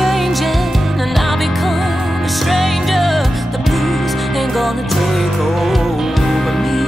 changing and I'll become a stranger. The blues ain't gonna take over me.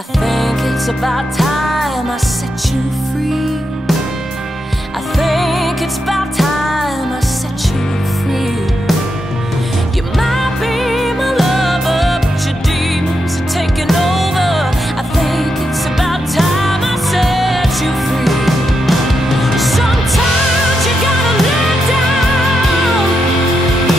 I think it's about time I set you free.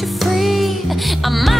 you free. I might